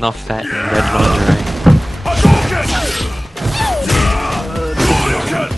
Not fat in red lingerie.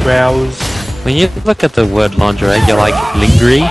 Brows. When you look at the word lingerie, you're like lingering.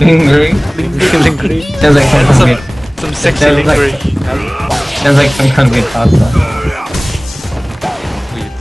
Lingering. Lingering. Sounds like some kind of Some sexy Sounds like- lingering. sounds like some kind of weird pasta. Weird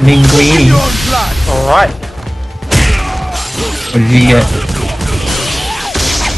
Linguini. Alright. What did you get?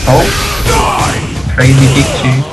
Oh. Crazy Pikachu.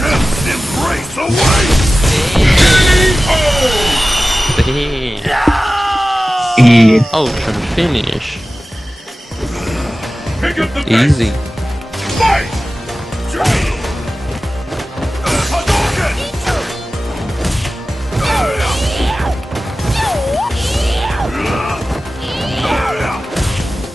stuff. Yeah. Ultra finish. Easy. Oh,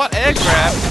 what air grab?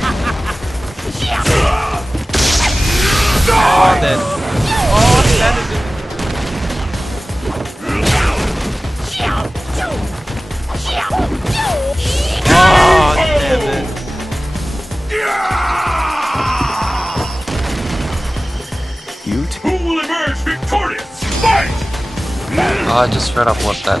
Oh, I just read up what that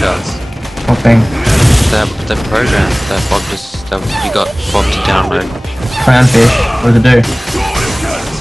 does. What thing? That that program that Bob just that you got Bob to download. Clownfish. What does it do?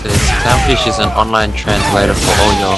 Says Clownfish is an online translator for all your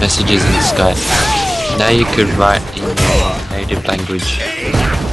messages in Skype. Now you could write in your native language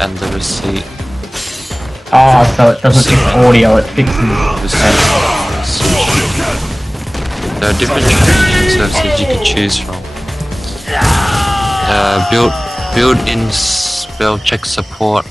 and the receipt Oh, so it doesn't fix audio, it fixes. receipt. There are different translation services you could choose from. Uh, built built-in spell check support,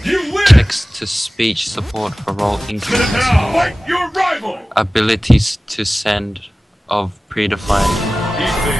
text-to-speech support for all incoming Now messages. fight your rival! abilities to send of predefined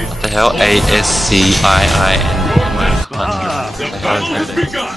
what the hell ASCII and emoticon. The What the hell battle has begun!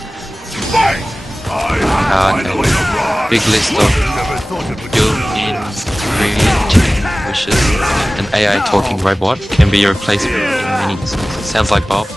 Fight! Ah, okay. Big list of built-in brilliant wishes. An AI talking robot can be replaced in minutes. Sounds like Bob.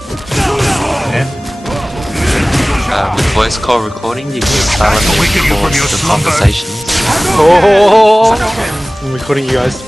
Uh, with voice call recording, you can silently record the conversations. Oh, I'm recording you guys.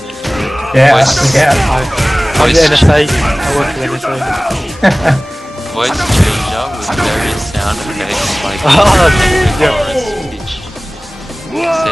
Yeah, Voice- yeah. I'm Voice, the NSA. I work for the NSA. voice changer with various sound effects like Oh, yeah. chorus, pitch, etc.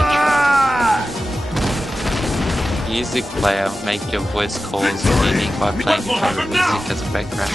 Music player make your voice calls unique by playing your favorite music as a background.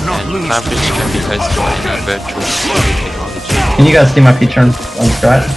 Fight! And Clownfish can be hosted by any virtual technology. Can you guys see my picture on, on Stripe?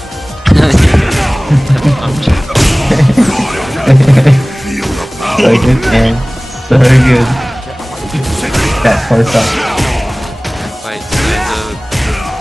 I'm just- so good, man. So good. That close up. Wait, so the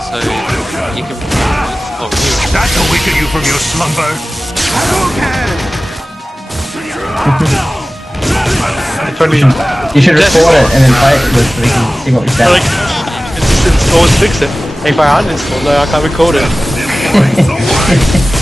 so you can oh really? That'll weaken you from your slumber! If only, You should record it and then play it with so we can see what we sound. like, it's always fix it. If I uninstall, no, I can't record it.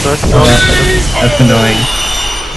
First Oh, one. that's, that's annoying.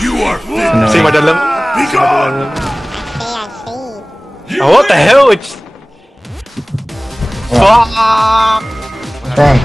You are That's See my annoying. dilemma? Be gone! Oh, what the hell? It's. Fuck! What's wrong?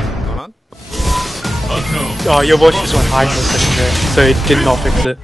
Oh, your voice just went high for a second there, so it did not fix it.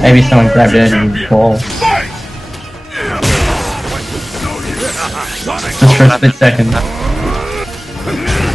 Maybe someone grabbed it and called. Fight! Just for a split second.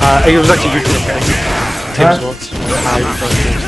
Uh, it was actually you doing it. Tim's Huh? voice. How you first did.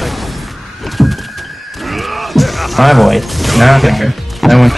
My voice. No, okay. No one,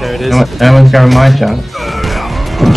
There it is. no, one, no one's grabbing my junk. I'm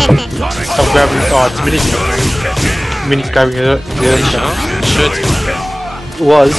grabbing. Oh, it's Minnie's jump. Minnie's grabbing the, the other jump. Sure, was,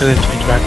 and then changed back.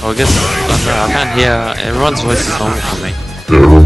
I guess I don't know, I can't hear everyone's voice is normal for me. Oh,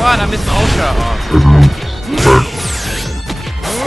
what? I missed the ultra. Oh.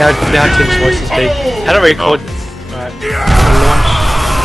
Now, now Tim's voice is big. How do I record this? Alright. Launch.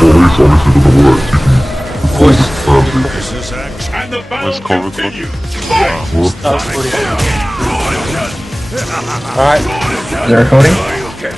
Always, honestly, doesn't work. And the battle What's called record? continues. Fight! Start. Alright. Is it recording?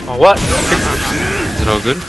Oh, what? Is it all good?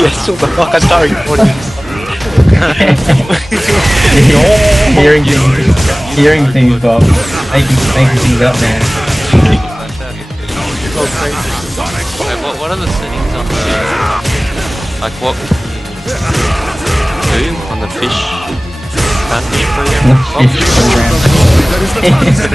yes, what the fuck? I start recording. hearing things, hearing things, Bob. Making, making things up, man. Wait, what, what are the settings on the... Like what do on the fish... Fish program.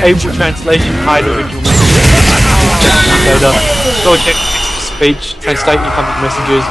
Able translation, hide original messages. Go uh, check speech, translate incoming messages,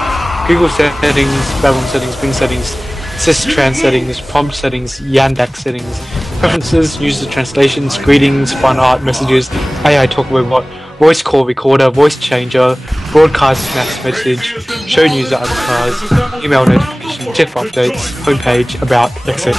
Google settings, Babylon settings, Bing settings, systrans settings, PROMT settings, Yandex settings, preferences, user translations, greetings, fun art messages, AI talk robot, voice call recorder, voice changer, broadcast mass message, show user avatars, email notification, TIFF updates, homepage, about, exit.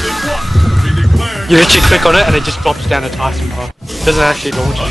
You literally click on it and it just drops down a Tyson bar. It doesn't actually launch it.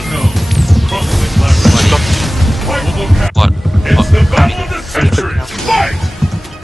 What? It's what? the battle of the century. Fight!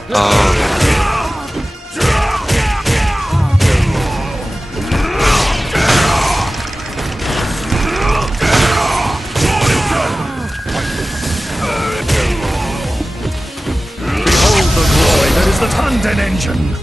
Oh, the Tanden engine.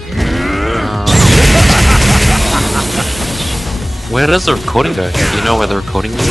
where does the recording go? Do you know where the recording is?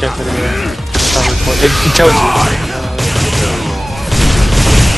check it out. It, it tells you. Uh,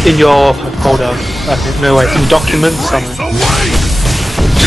in your folder. Okay, no wait, in documents somewhere.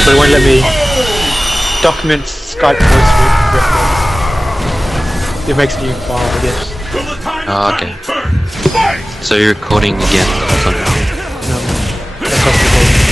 But it won't let me. Documents, Skype voice record. It makes a new file, I guess. Will the time Ah, okay. Turn? Fight! So you're recording again or? No, that's not the folder.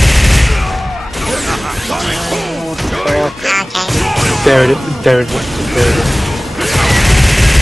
There it is. There it is. There it is.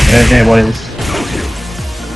I don't know what it is.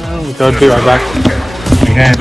Oh, Go be right back. Okay.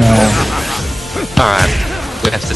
uh, Alright, we have to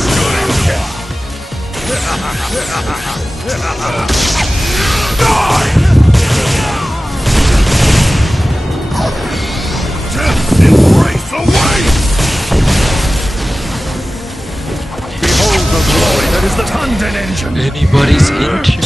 Anybody's interested?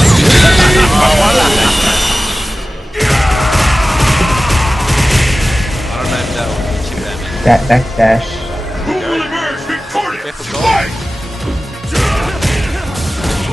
That backdash.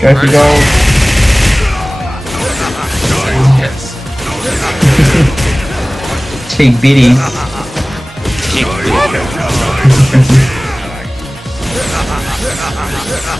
Go for gold. yes. Cheek bitties.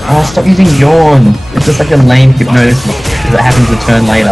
Oh, stop using yawn. It's just like a lame hypnosis because it happens a turn later.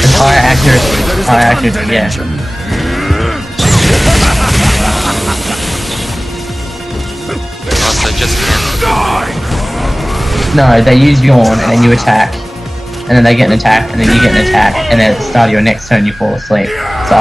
It's higher accuracy. Higher accuracy, yeah. Also, just cancel. No, they use yawn and then you attack. And then they get an attack, and then you get an attack, and then at the start of your next turn you fall asleep. So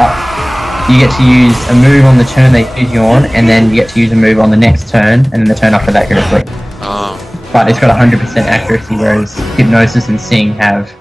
you get to use a move on the turn they use yawn, and then you get to use a move on the next turn, and then the turn after that go to sleep. Oh, But it's got 100% accuracy, whereas Hypnosis and Sing have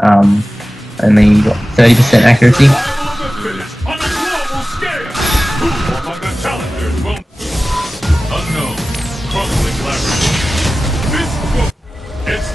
um, only what, 30% accuracy.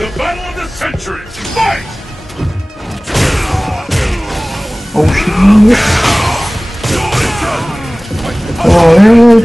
The battle of the century. Fight! Oh shit! Oh no!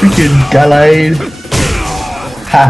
Freaking Gallade! Ha!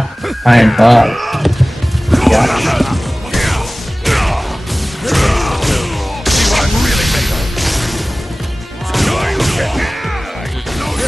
Iron Barbs. Gotcha.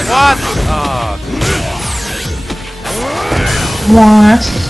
What? Oh, What?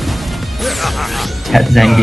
Cat Zangi.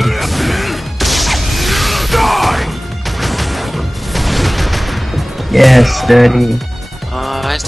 Yes, dirty. Bob, I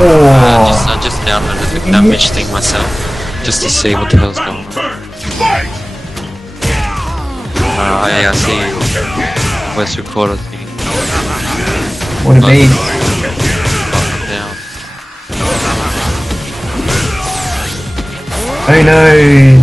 Oh, just, I just downloaded the Gamish thing myself, just to see what the hell's going on. Uh, yeah, I see. Voice recorder thing. what a beast. Oh no!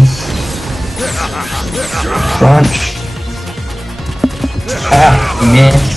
Crunch. Ah, miss.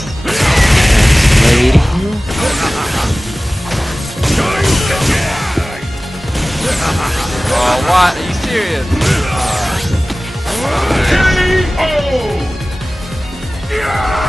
Oh, what? Are you serious?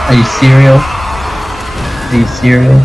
Are you cereal? Are you cereal?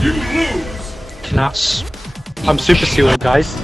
You lose. Nuts. I'm super serial, guys.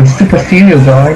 I'm super cereal, guy.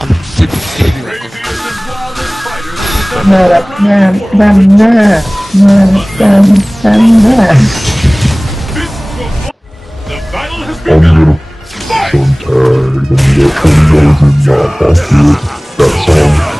I'm super serious. Craziest and wildest fighters Na, na, na, na, na, na, na, na. The battle I'm begun. gonna Fight! some tag. I'm gonna twenty dollars in my pocket. That song.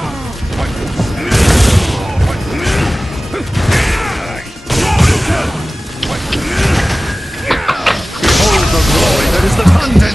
Elite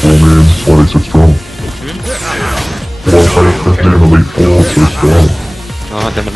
Four man, why they so strong? Why are they Elite Four so strong? Oh, then I'm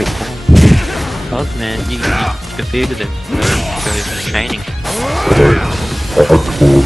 Does man, you, you defeated him. For training. Like, hardcore,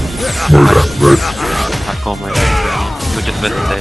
no that, right? I call my We're just about to say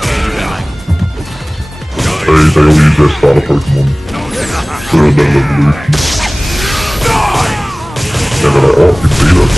They, they all use their starter Pokemon. They're their evolution. And they're like, oh, us.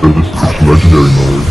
They're just, it's legendary mode.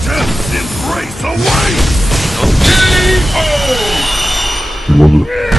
Embrace away! He it.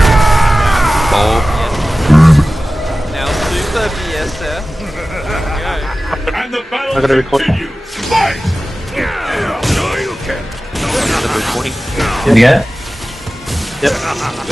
Now super BSF. And the battle I gotta record. continues. Fight! recording. You get it? Yep.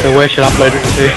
So where should I upload it to?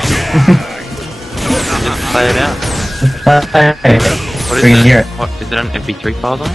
Just play it out. What is we can it? hear it. What is it an MP3 file zone?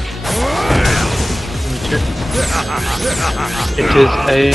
It is a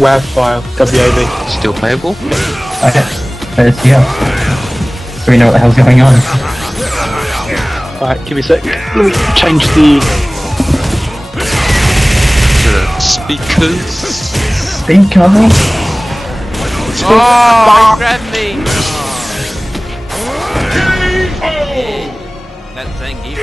WAV file, WAV. still playable. Okay, let's see how. So we know what the hell's going on. Alright, give me a sec. Let me change the. To the speakers. Speak of Oh, grab me! That's Zangief.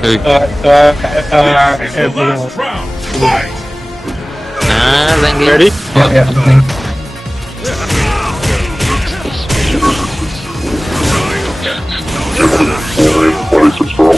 Who? Uh, uh, uh, It's the everything last else. round. Fight! Zangief. Ready? Yeah, yeah, listening. Why they so strong?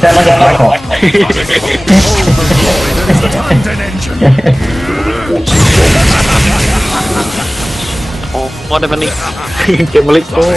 Sound like a black hole. Oh, whatever. Nick. Get my leak ball.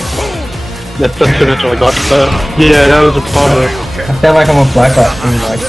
That's much all I got. So, yeah, that was a problem. I sound like I'm a black ops and like.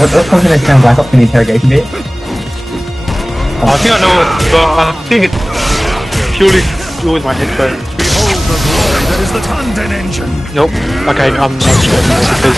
What, what something that sound black ops in the interrogation bit? I think I know it, but I think it's purely to do with my headphones. That is the Tanden engine. Nope. Okay, I'm not sure because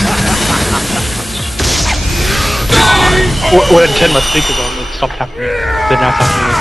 when I turned my speakers on, it stopped happening. Then now it's happening.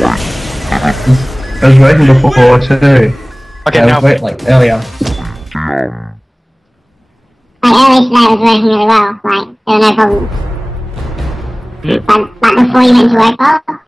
Bullshit. It was working before too. Okay, Yeah, it now was work, like earlier. Like earlier today was working really well, like there were no problems. But, but before you went to work,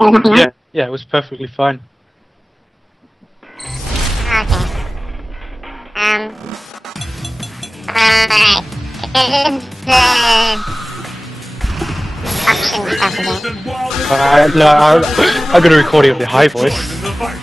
oh, there was nothing yeah, wrong. yeah, it was perfectly fine. Okay. Um. Alright. This is the option stuff again. Uh, no, I, I got a recording of the high voice. in the fight.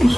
Only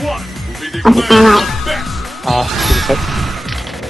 one will be What's it sound like? best Ah, give me a sec.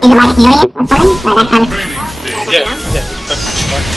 Is it like helium or? Like that kind of... yeah, yeah, it was perfectly fine.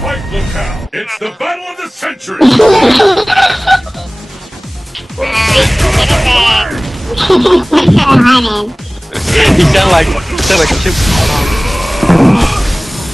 Fight locale. It's the battle of the century. Hi, man. You sound like, you sound like a chip.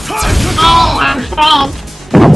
Hey, I'm Fred. Hey,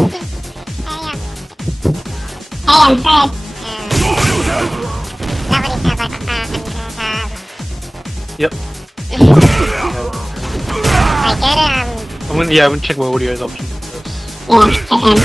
I'm Fred. Nobody sounds like Yep. I get um I'm gonna, yeah, I'm gonna check my audio's options first. yeah, check um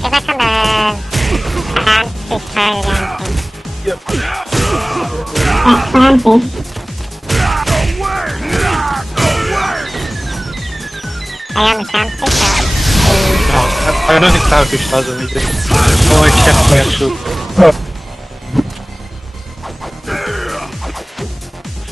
cause I kind of fancy kind of Yep. That's fancy. I understand this Oh, I, I don't think Falkish has them either. Oh, except my actual.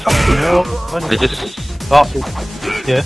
Fucking. I just. Oh, yeah.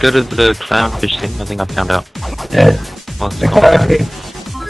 Go to the clownfish thing, I think I found out. Yeah. What's the clownfish,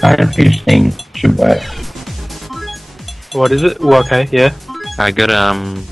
clownfish thing should work. What is it? Oh, okay, yeah. I got, um.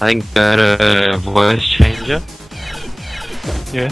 I think go to voice changer. Yeah.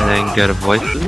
And then go to voices.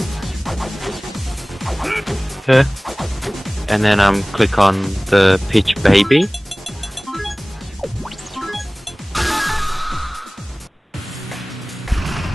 Yeah. And then um click on the pitch baby.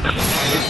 The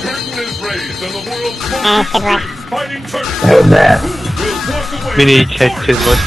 curtain is raised on the world's Uh, good work. most fighting tournament. How's that? We'll walk away Mini changes what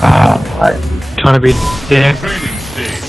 Ah, what? trying to be yeah. training stage.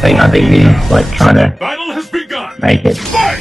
thing I think he's like trying to Battle has begun. Make it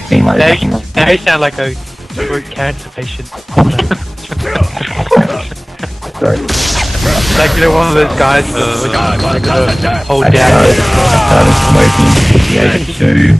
seem like They, it's fucking- they sound like a fruit cancer patient. Sorry. like you know one of those guys that uh, would like gonna hold I down. started, smoking at the age of two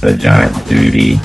for a giant duty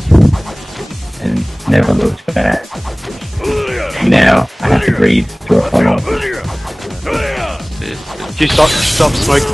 and never looked back. Now I have to breathe through a funnel. You stop stop smoking.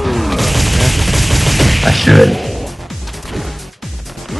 I should.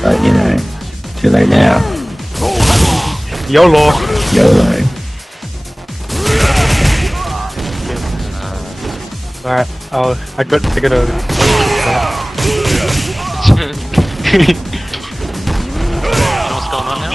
But you know, too late now. YOLO. YOLO. Alright, oh I got I got a what's going on now?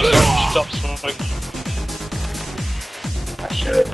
stop smoking. I should.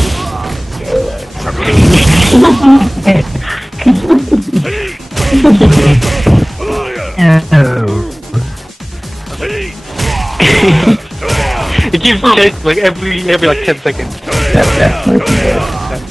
It keeps changing like every every like ten seconds. That, that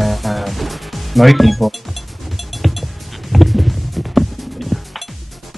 Uh, smoking for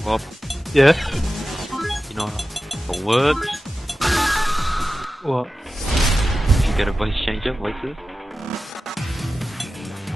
Well, Yeah. you know how it works. What? If you go a voice changer, voices.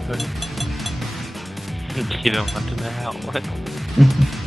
you don't want to know how it works.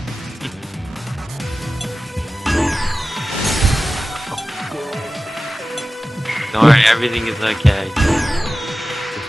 Don't worry, everything is okay.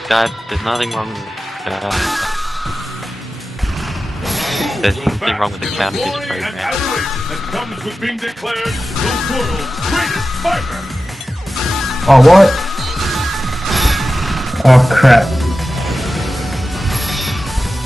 This guy, there's nothing wrong with uh, There's something wrong with the clownfish Glory and program. that comes with being declared the world's greatest fighter. Oh, what? Oh, crap.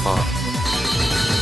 Oh,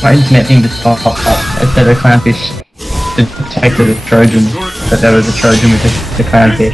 My internet thing just popped up. It said a clownfish detected a Trojan, but there was a Trojan with the, the clownfish.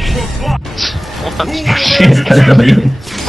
Shit, gotta delete it.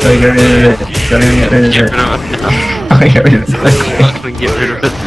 Gotta get rid of it. Gotta get rid of it. get it. rid of it. I'll get rid of it. Get rid of it.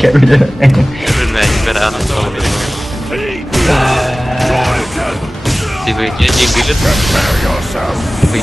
get rid of it. Get rid of it. You better uninstall it. See we can you beat it. We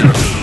can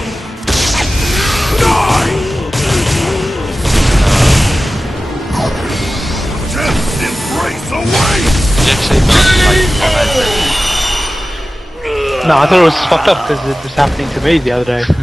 No, I thought it was fucked up because it was happening to me the other day.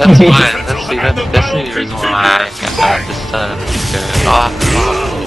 That's why. That's the that's, that's the reason why I uh, decided to go. Oh,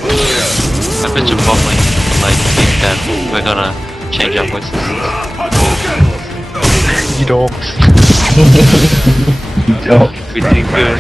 fuck. I bet you bubbling like think that we're gonna change our voices. You dogs. Dope. We did good.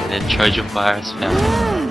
And then Trojan virus found.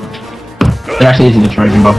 It actually isn't a Trojan bomb.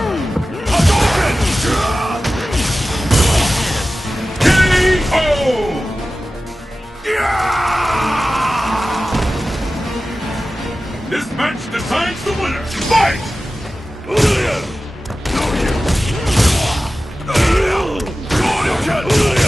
This match decides the winner. Fight!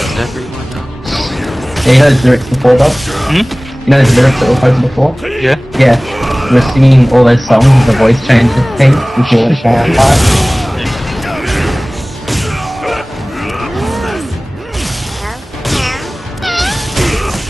Does everyone knows? Yeah, you know those lyrics before, Bob? Hmm? You know those lyrics that were posted before? Yeah. Yeah. We're singing all those songs with the voice change thing before the shower part.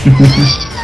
Bye.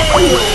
Oh!